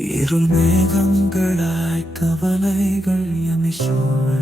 இருள் மேகங்களாய் கவலைகள் எமை சூழ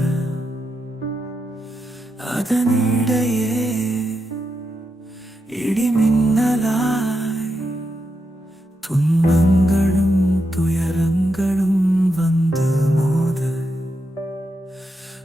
அதனிடையே இடிமின்னலாய் துன்பங்களும் துயரங்களும் வந்து மோத.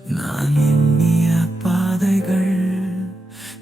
நான் எண்ணிய பாதைகள்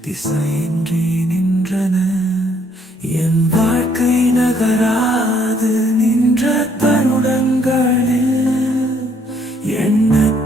திசையின்றி நின்றன. என் வாழ்க்கை நகரா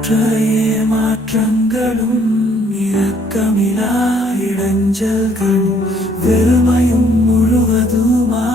எண்ணற்ற ஏமாற்றங்களும் இரக்கமிலா இடைஞ்சல்கள் வெறுமையும் முழுவதுமா?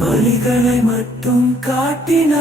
வழிகளை மட்டும் காட்டின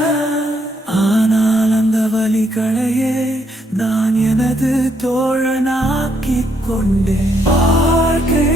ஆனால் அந்த வழிகளையே நான் எனது தோழனாக்கிக் கொண்டேன். வாழ்க்கை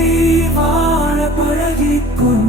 வாழ பழகிக் கொண்டேன்.